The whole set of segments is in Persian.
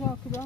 Allah akbar.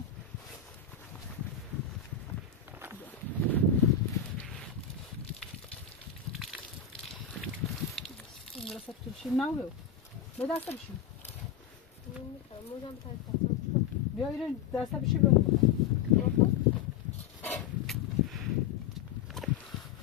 Burası hep tepşir. Ne oluyor? Ne derse bir şey? Hocam bir tane Böyle derse bir şey böyle.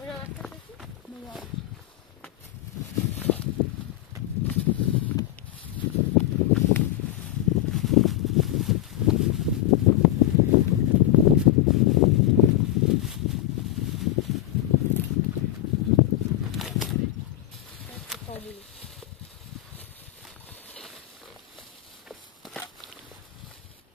Hocam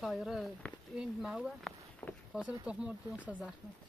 تایره این موه پاسر تخم رو دیم سه زخم می‌کنم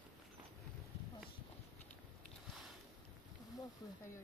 تخم رو دیم سه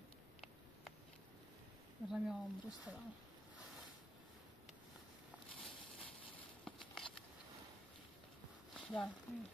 زخم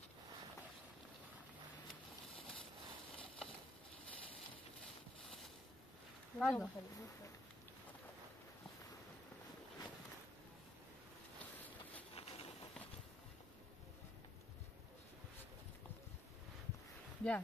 Yeah.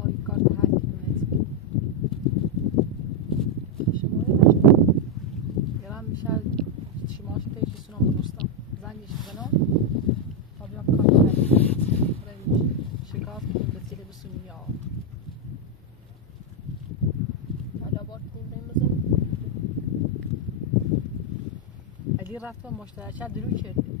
و مشترچه درو کردی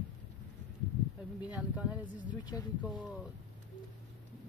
بینندگان عزیز درو کردی که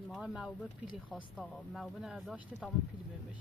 ما موبه پیلی خواستا موبه نداشتی تا من پیلی بمیش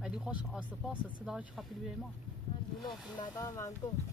ولی خوش آسفاس صدا چه پیلی بیم ما. من دونو مدام من گفت.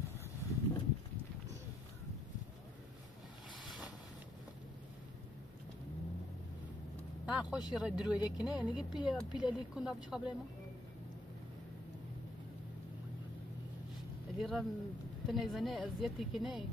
نه خوش دروی کنه نگی پیلی پیلی کنده بچه خبره ما رم تنزنه ازيتي كناي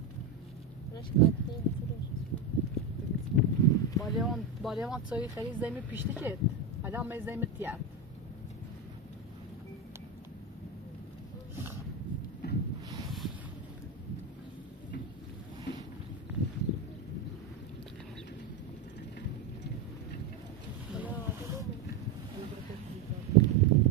باليوان باليوان تسوي خلي زي ما بيشتكت هذا ما زي ما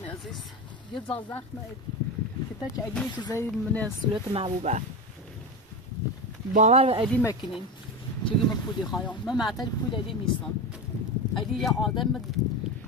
بینندگان عزیز؟ یه زخم که تا چه اگه چیزایی من صورت محبوبه. باور به ادی مکنین. چگه من پولی خواهم من معتل پول ادی نیستم. ادی یه آدم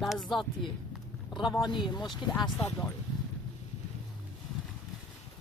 بزاتیه روانی مشکل اعصاب داره.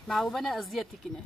محبوبه نه اذیتی کنه.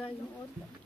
哎呦！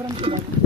Abraham Pilar.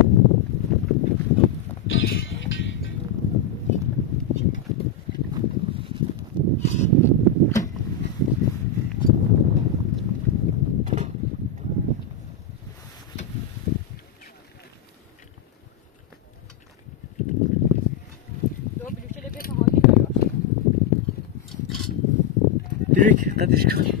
До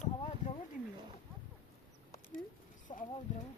सा आवाज द्रवर दी मिलो सा आवाज द्रवर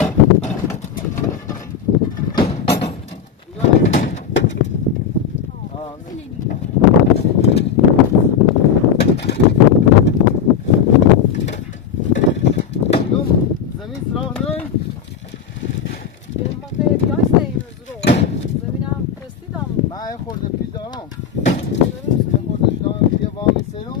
یه خورده پیش دارم. یه خورده دارم یه وامی سرم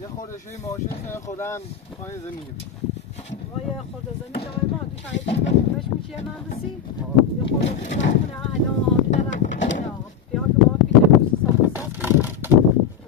یه خورده شوی ماشین یه خورده هم پایین زمینیم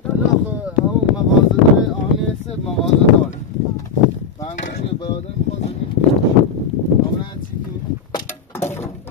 حالا خب همون مغازه داره آهنی سر مغازه داره من گوشی برادر می‌خواد زمین همون هم چی که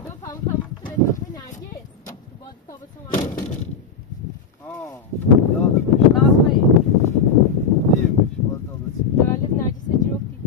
دو پاو پاو کنه دو به نرگس باد تابه سمان آه یادمش دیر میشه باز تا بسی تولد نرگس جفتی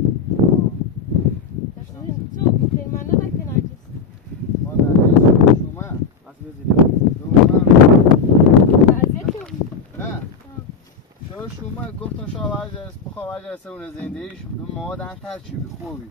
داشتیم تو بیتر من نه که نرگس ما در شما از بزیدیم از یکی نه شما شما گفتن شما ورجرس اون زندگیش انتر چی بی خوبی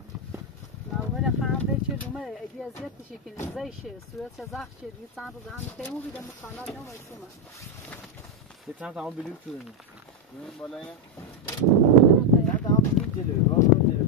اول خنده چه رومه ادی ازیت شکل زیشه سویت زخ چه دی چند روز هم تیمو بیدم مخانات نمایسومه یه چند تا هم بلیک تو ببین بالا. این چند بلیک جلوی. راه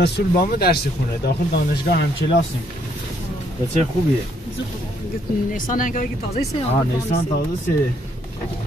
رسول با ما درسی خونه. داخل دانشگاه هم کلاسیم. بچه خوبیه. نیسان انگاری تازه سی آه نیسان تازه سه.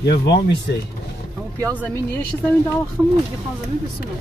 یه وامی سه. اما پیاز زمین یه زمین داو خمود یه خان زمین بسونه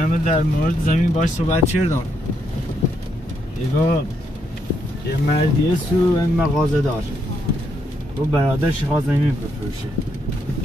نمه در مورد زمین باش صحبت کردم. ایگا یه مردیه سو این مغازه دار. و برادرش خواه زمین بفروشه.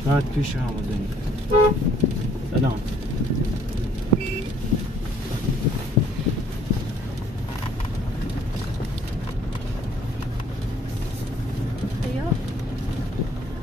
بعد پیش همه زمین. سلام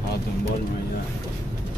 ها دنبال من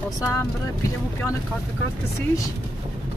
یا واسه هم بره پیلمو پیانه کارت کارت کسیش.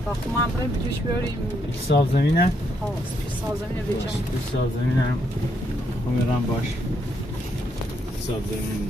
تا خو هم بره بجوش بیاریم. حساب زمینه؟ خواست پیش سال زمین بیچم حساب زمینه خب میرم باش. حساب زمین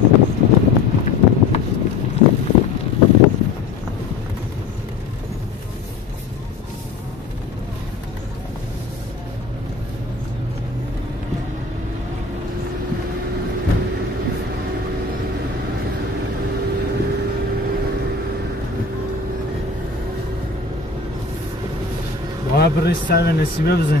برای سر به نصیبه بزنی.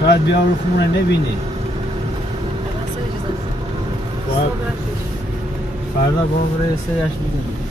شاید بیا رو خونه نبینی. فردا با برای سریش بزنی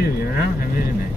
زمین نمیره بیاره نه؟ نمیره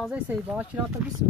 تازه سی با چرا تا 20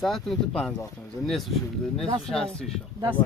ساعت تو 50 تومن نصفش بوده نصفش 60 دست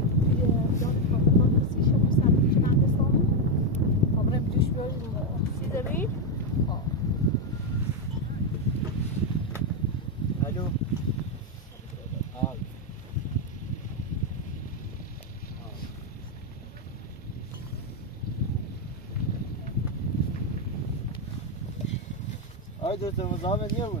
这怎么着呢？